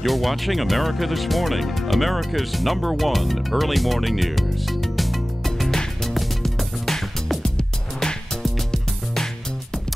You're watching America This Morning, America's number one early morning news.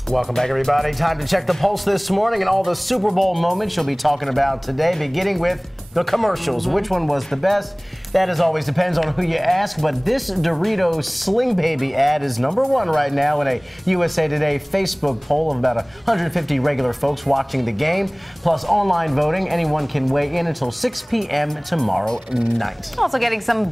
Welcome back, everybody. Time to check the pulse this morning and all the Super Bowl moments you'll be talking about today, beginning with the commercials. Which one was the best? That, as always, depends on who you ask, but this Doritos Sling Baby ad is number one right now in a USA Today Facebook poll of about 150 regular folks watching the game, plus online voting. Anyone can weigh in until 6 p.m. tomorrow night. Also getting some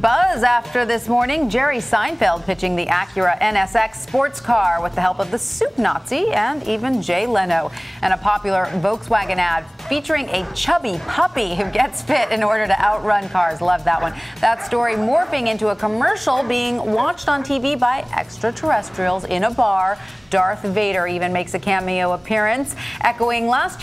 buzz after this morning, Jerry Seinfeld pitching the Acura NSX sports car with the help of the Soup Nazi and even Jay Leno. And a popular Volkswagen ad featuring a chubby puppy who gets fit in order to outrun cars. Love that one. That story morphing into a commercial being watched on TV by extraterrestrials in a bar. Darth Vader even makes a cameo appearance, echoing last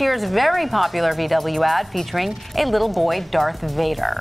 year's very popular VW ad featuring a little boy, Darth Vader.